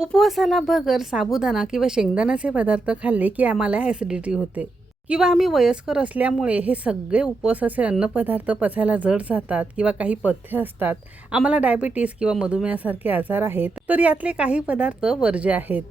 उपवासाला बगर साबुदाणा किंवा शेंगदाण्याचे पदार्थ खाल्ले की आम्हाला ॲसिडिटी होते. किंवा आम्ही वयस्कर असल्यामुळे हे सगळे उपवासाचे अन्नपदार्थ पचायला जड जातात किंवा काही पथ्य असतात. आम्हाला डायबिटीस किंवा मधुमेहासारखे आजार आहेत तर यातले काही पदार्थ वर्ज्य आहेत.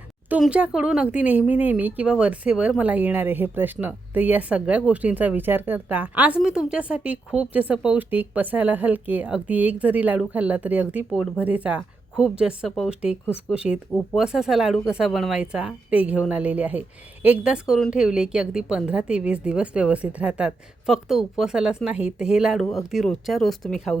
तुमच्याकडून अगदी नेहमी नेहमी किंवा वरसेवर मला येणारे हे प्रश्न. तर या सगळ्या गोष्टींचा विचार करता आज मी तुमच्यासाठी खूप जास्त पौष्टिक पचायला हलके अगदी एक जरी लाडू खाल्ला तरी अगदी पोटभरेचा खूप जास्त पौष्टिक खुसखुशीत उपवासाचा लाडू कसा बनवायचा ते घेऊन आलेले आहे. एकदाच करून ठेवले की अगदी पंधरा ते वीस दिवस व्यवस्थित राहतात. फक्त उपवासालाच नाही तर हे लाडू अगदी रोजच्या रोज तुम्ही खाऊ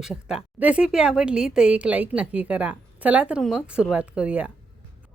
शकता. रेसिपी आवडली तर एक लाईक नक्की करा. चला तर मग सुरुवात करूया.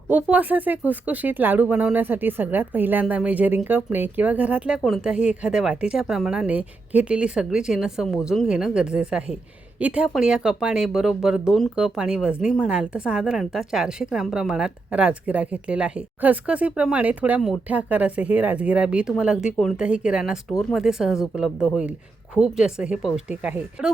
उपवासाचे खुसखुशीत लाडू बनवण्यासाठी सगळ्यात पहिल्यांदा मेजरिंग कपने किंवा घरातल्या कोणत्याही एखाद्या वाटीच्या प्रमाणाने घेतलेली सगळी जिन्नसं मोजून घेणं गरजेचं आहे. इथे आपण या कपाने बरोबर दोन कप आणि वजनी म्हणाल तर साधारणतः चारशे ग्राम प्रमाणात राजगिरा घेतलेला आहे. खसखसीप्रमाणे थोड्या मोठ्या आकाराचे हे राजगिरा बी तुम्हाला अगदी कोणत्याही किराणा स्टोअरमध्ये सहज उपलब्ध होईल. खूप जास्त हे पौष्टिक आहे. लाडू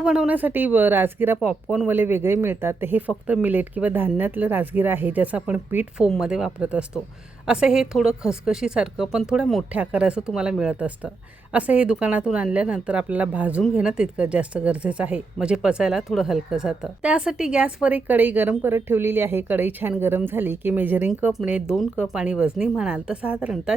बनवण्यासाठी राजगिरा पॉपकॉर्नवाले वेगळे मिळतात. हे फक्त मिलेट किंवा धान्यातलं राजगिरा आहे ज्याचं आपण पीठ फोममध्ये वापरत असतो. असं हे थोडं खसखशीसारखं पण थोड्या मोठ्या आकाराचं तुम्हाला मिळत असतं. असं हे दुकानातून आणल्यानंतर आपल्याला भाजून घेणं तितकं जास्त गरजेचं आहे. म्हणजे पचायला थोडं हलकं जातं. त्यासाठी गॅसवर एक कढई गरम करत ठेवलेली आहे. कढई छान गरम झाली की मेजरिंग कपने दोन कप आणि वजनी म्हणाल तर साधारणतः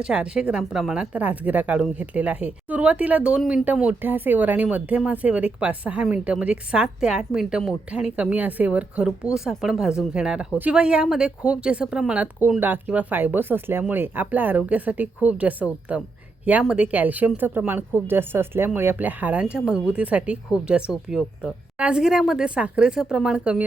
चारशे ग्राम प्रमाणात राजगिरा काढून घेतलेला आहे. सुरुवातीला दोन मिनटं मोठ्या सेवर आणि मध्यम आसेवर एक पाच सहा मिनटं म्हणजे एक सात ते आठ मिनटं मोठ्या आणि कमी आसेवर खरपूस आपण भाजून घेणार आहोत. शिवाय यामध्ये खूप जास्त प्रमाणात कोंडा किंवा फायबर्स असल्यामुळे आपल्या आरोग्यासाठी खूप जास्त उत्तम. यामध्ये कॅल्शियमचं प्रमाण खूप जास्त असल्यामुळे आपल्या हाडांच्या मजबूतीसाठी खूप जास्त उपयुक्त. राजगिऱ्यामध्ये साखरेचं प्रमाण कमी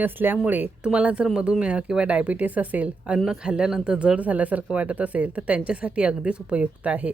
असल्यामुळे तुम्हाला जर मधुमेह किंवा डायबिटीस असेल अन्न खाल्ल्यानंतर जड झाल्यासारखं वाटत असेल तर त्यांच्यासाठी अगदीच उपयुक्त आहे.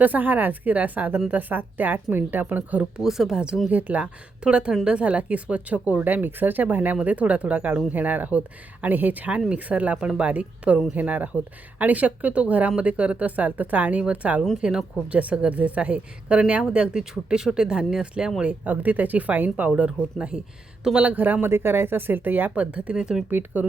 तसा हा राजगिरा साधारणतः सात ते आठ मिनटं आपण खरपूस भाजून घेतला थोडा थंड झाला की स्वच्छ कोरड्या मिक्सरच्या भांड्यामध्ये थोडा थोडा काढून घेणार आहोत. आणि हे छान मिक्सरला आपण बारीक करून घेणार आहोत. आणि शक्यतो घरामध्ये करत असाल तर चाळणीवर चाळून घेणं खूप जास्त गरजेचं आहे. कारण यामध्ये अगदी छोटे छोटे धान्य असल्यामुळे अगदी त्याची फाईन पावडर होत नाही. तुम्हाला घरामध्ये करायचं असेल तर या पद्धतीने तुम्ही पीठ करू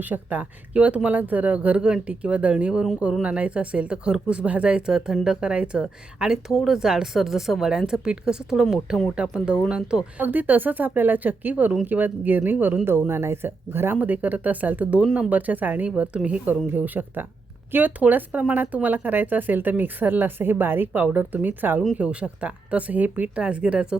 शकता. किंवा तुम्हाला जर घरगंटी किंवा दळणीवरून करून आणायचं असेल तर खरपूस भाजायचं थंड करायचं आणि थोडं जाडसर जसं वड्यांचं पीठ कसं थोडं मोठं मोठं आपण दळून आणतो अगदी तसंच आपल्याला चक्कीवरून किंवा गिरणीवरून दळून आणायचं. घरामध्ये करत असाल तर दोन नंबरच्या चाळणीवर तुम्ही हे करून घेऊ शकता. किंवा थोड्याच प्रमाणात तुम्हाला करायचं असेल तर मिक्सरला असं हे बारीक पावडर तुम्ही चाळून घेऊ शकता. तसं हे पीठ राजगिराचं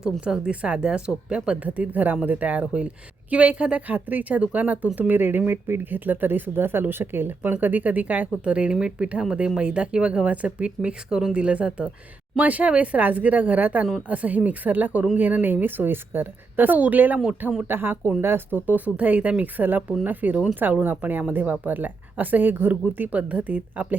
तुमचं अगदी साध्या सोप्या पद्धतीत घरामध्ये तयार होईल. किंवा एखाद्या खात्रीच्या दुकानातून तुम्ही रेडीमेड पीठ घेतलं तरी सुद्धा चालू शकेल. पण कधी कधी काय होतं रेडीमेड पिठामध्ये मैदा किंवा गव्हाचं पीठ मिक्स करून दिलं जातं. मग अशा वेळेस राजगिरा घरात आणून असं हे मिक्सरला करून घेणं नेहमी सोयीस्कर. तसं उरलेला मोठा मोठा हा कोंडा असतो तो सुद्धा एकदा मिक्सरला पुन्हा फिरवून चाळून आपण यामध्ये वापरला असं हे घरगुती पद्धतीत आपले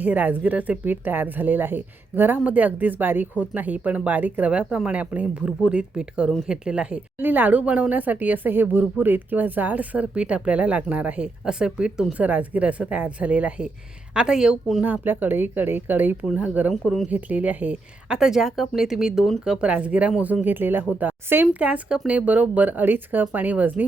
हे राजगिराचे पीठ तयार झालेलं आहे. घरामध्ये अगदीच बारीक होत नाही पण बारीक रव्याप्रमाणे आपण हे भुरभुरीत पीठ करून घेतलेलं आहे. आणि लाडू बनवण्यासाठी असं हे भुरभुरीत किंवा जाडसर पीठ आपल्याला लागणार आहे. असं पीठ तुमचं राजगिराचं तयार झालेलं आहे. आता येऊ पुन्हा आपल्या कढईकडे कढई पुन्हा गरम करून घेतलेली आहे. आता ज्या कपने तुम्ही दोन कप राजगिरा मोजून घेतलेला होता सेम त्याच कपने बरोबर अडीच कप आणि वजनी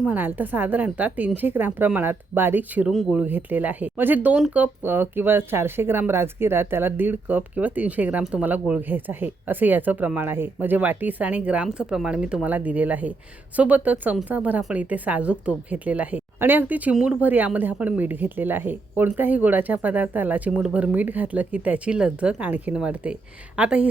म्हणाल तर साधारणतः तीनशे ग्राम प्रमाणात बारीक चिरून गुळ घेतलेला आहे. म्हणजे दोन कप किंवा चारशे ग्राम राजगिरा त्याला दीड कप किंवा तीनशे ग्राम तुम्हाला गुळ घ्यायचा आहे. असं याचं प्रमाण आहे. म्हणजे वाटीचं आणि ग्रामचं प्रमाण मी तुम्हाला दिलेलं आहे. सोबतच चमचाभर आपण इथे साजूक तूप घेतलेलं आहे. आणि अगदी चिमूटभर यामध्ये आपण मीठ घेतलेलं आहे. कोणत्याही गोडाच्या पदार्थाला चिमूटभर मीठ घातलं की त्याची लज्जत आणखीन वाढते. आता ही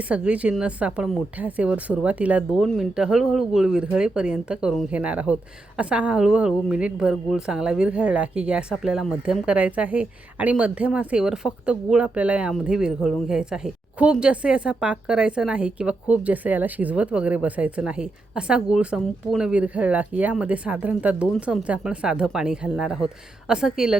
सगळी जिन्नस आपण मोठ्या आसेवर सुरुवातीला दोन मिनटं हळूहळू गुळ विरघळेपर्यंत करून घेणार आहोत. असा हा हळूहळू मिनिटभर गुळ चांगला विरघळला की गॅस आपल्याला मध्यम करायचा आहे आणि मध्यम आसेवर फक्त गुळ आपल्याला यामध्ये विरघळून घ्यायचा आहे. खूप जास्त याचा पाक करायचा नाही किंवा खूप जास्त याला शिजवत वगैरे बसायचं नाही. असा गूळ संपूर्ण विरघळला की यामध्ये साधारणतः दोन चमचे आपण साधं पाणी घालणार आहोत. असं केलं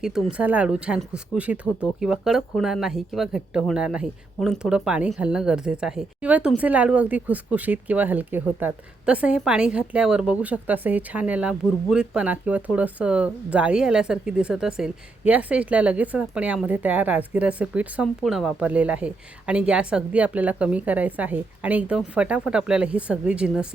की तुमचा लाडू छान खुसखुशीत होतो किंवा कडक होणार नाही किंवा घट्ट होणार नाही म्हणून थोडं पाणी घालणं गरजेचं आहे. शिवाय तुमचे लाडू अगदी खुसखुशीत किंवा हलके होतात. तसं हे पाणी घातल्यावर बघू शकता असं हे छान याला भुरभुरीतपणा किंवा थोडंसं जाळी आल्यासारखी दिसत असेल या स्टेजला लगेचच आपण यामध्ये तयार राजगिराचं पीठ संपूर्ण वापरलेलं आहे. आणि गॅस अगदी आपल्याला कमी करायचा आहे आणि एकदम फटाफट आपल्याला ही सगळी जिन्नस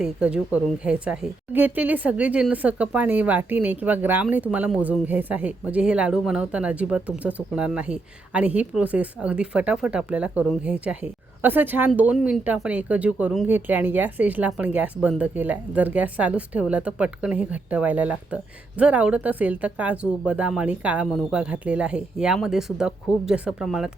एकजीव करून घ्यायचं आहे. घेतलेली सगळी जिन्नस कपाने वाटीने किंवा ग्रामने तुम्हाला मोजून घ्यायचं आहे. म्हणजे हे लाडू बनवताना अजिबात तुमचं चुकणार नाही. आणि ही प्रोसेस अगदी फटाफट आपल्याला करून घ्यायची आहे. असं छान दोन मिनटं आपण एकजीव करून घेतले आणि या स्टेजला आपण गॅस बंद केला आहे जर गॅस चालूच ठेवला तर पटकन हे घट्ट व्हायला लागतं. जर आवडत असेल तर काजू बदाम आणि काळा मनुका घातलेला आहे. यामध्ये सुद्धा खूप जास्त प्रमाणात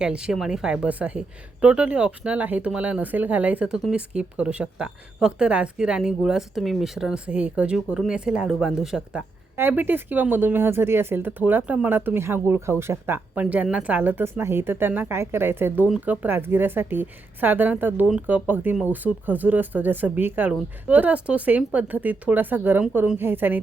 कॅल्शियम आणि फायबर्स आहे. टोटली ऑप्शनल आहे. तुम्हाला नसेल घालायचं तर तुम्ही स्किप करू शकता. फक्त राजगीर आणि गुळाचं तुम्ही मिश्रण हे एकजीव करून याचे लाडू बांधू शकता. डायबिटीस किंवा मधुमेह जरी असेल तर थोड्या प्रमाणात तुम्ही हा गूळ खाऊ शकता. पण ज्यांना चालतच नाही तर त्यांना काय करायचं आहे दोन कप राजगिऱ्यासाठी साधारणतः दोन कप अगदी मौसूद खजूर असतो ज्याचं बी काढून तर असतो सेम पद्धतीत थोडासा गरम करून घ्यायचा आणि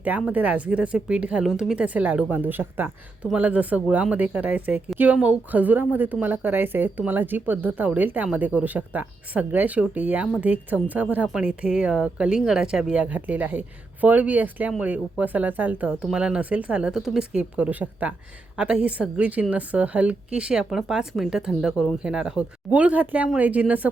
त्यामध्ये राजगिऱ्याचे पीठ घालून तुम्ही त्याचे लाडू बांधू शकता. तुम्हाला जसं गुळामध्ये करायचं आहे किंवा मऊ खजुरामध्ये तुम्हाला करायचं आहे तुम्हाला जी पद्धत आवडेल त्यामध्ये करू शकता. सगळ्या शेवटी यामध्ये एक चमचाभर आपण इथे कलिंगडाच्या बिया घातलेल्या आहे. फळ बी असल्यामुळे उपवासाला चालतं. तुम्हाला नसेल चाललं तर तुम्ही स्किप करू शकता. आता ही सगळी जिन्नसं हलकीशी आपण पाच मिनटं थंड करून घेणार आहोत. गूळ घातल्यामुळे जिन्नस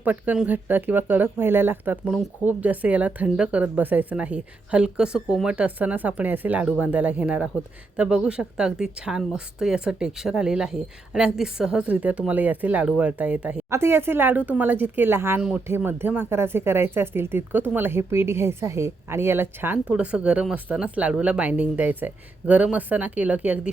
पटकन घट्ट किंवा कडक व्हायला लागतात म्हणून खूप जास्त याला थंड करत बसायचं नाही. हलकंसं कोमट असतानाच आपण याचे लाडू बांधायला घेणार आहोत. तर बघू शकता अगदी छान मस्त याचं टेक्स्चर आलेलं आहे आणि अगदी सहजरित्या तुम्हाला याचे लाडू वळता येत आहे. आता याचे लाडू तुम्हाला जितके लहान मोठे मध्यम आकाराचे करायचे असतील तितकं तुम्हाला हे पीठ घ्यायचं आहे आणि याला छान थोडंसं गरम असतानाच लाडूला बाइंडिंग द्यायचं आहे गरम असताना केलं की अगदी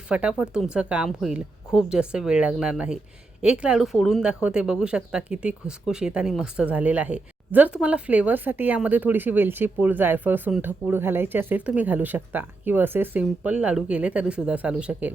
फटाफट तुमचं काम होईल. खूप जास्त वेळ लागणार नाही. एक लाडू फोडून दाखवते बघू शकता किती खुसखुशीत आणि मस्त झालेला आहे. जर तुम्हाला फ्लेवरसाठी यामध्ये थोडीशी वेलची पूड जायफळ सुंठ पूड घालायची असेल तुम्ही घालू शकता. किंवा असे सिंपल लाडू केले तरीसुद्धा चालू शकेल.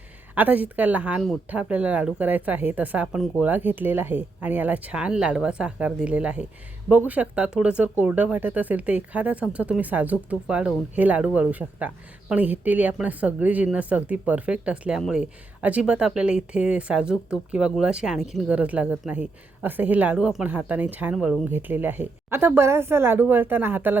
आता जितका लहान मोठा आपल्याला लाडू करायचा आहे तसा आपण गोळा घेतलेला आहे आणि याला छान लाडवाचा आकार दिलेला आहे. बघू शकता थोडं जर कोरडं वाटत असेल तर एखादा चमचा तुम्ही साजूक तूप वाढवून हे लाडू वळू शकता. पण घेतलेली आपण सगळी जिन्नस अगदी परफेक्ट असल्यामुळे अजिबात आपल्याला इथे साजूक तूप किंवा गुळाची आणखीन गरज लागत नाही. असं हे लाडू आपण हाताने छान वळून घेतलेले आहे. आता बऱ्याचदा लाडू वळताना हाताला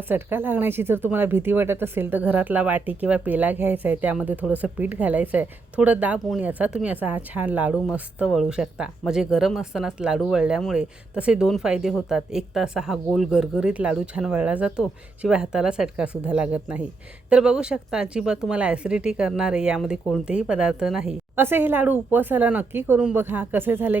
चटका लागण्याची जर तुम्हाला भीती वाटत असेल तर घरातला वाटी किंवा पेला घ्यायचा आहे त्यामध्ये थोडंसं पीठ घालायचं आहे. थोडं दाबून याचा तुम्ही असा हा छान लाडू मस्त वळू शकता. म्हणजे गरम असतानाच लाडू वळल्यामुळे तसे दोन फायदे होतात. एक तास असा हा गोल गरगरीत लाडू छान वळला जातो शिवाय हाताला सटकासुद्धा लागत नाही. तर बघू शकता अजिबात तुम्हाला ॲसिडिटी करणारे यामध्ये कोणतेही पदार्थ नाही. असे हे लाडू उपवासाला नक्की करून बघा. कसे झाले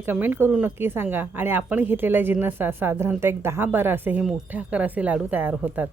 कमेंट करून नक्की सांगा. आणि आपण घेतलेल्या जिन्नसा साधारणतः एक दहा बारा असे हे मोठ्या आकाराचे लाडू तयार होतात.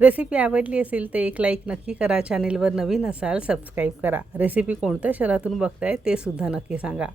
रेसिपी आवडली असेल तर एक लाईक नक्की करा. चॅनेलवर नवीन असाल सबस्क्राईब करा. रेसिपी कोणत्या शहरातून बघताय ते सुद्धा नक्की सांगा.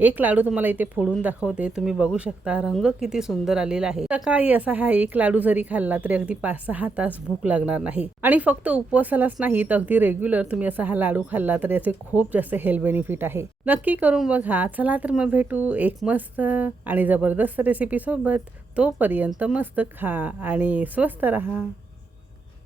एक लाडू तुम्हाला इथे फोडून दाखवते. तुम्ही बघू शकता रंग किती सुंदर आलेला आहे. सकाळी असा हा एक लाडू जरी खाल्ला तरी अगदी पाच सहा तास भूक लागणार नाही. आणि फक्त उपवासालाच नाही तर अगदी रेग्युलर तुम्ही असा हा लाडू खाल्ला तर याचे खूप जास्त हेल्थ बेनिफिट आहे. नक्की करून बघा. चला तर मग भेटू एक मस्त आणि जबरदस्त रेसिपी सोबत. तोपर्यंत मस्त खा आणि स्वस्त राहा.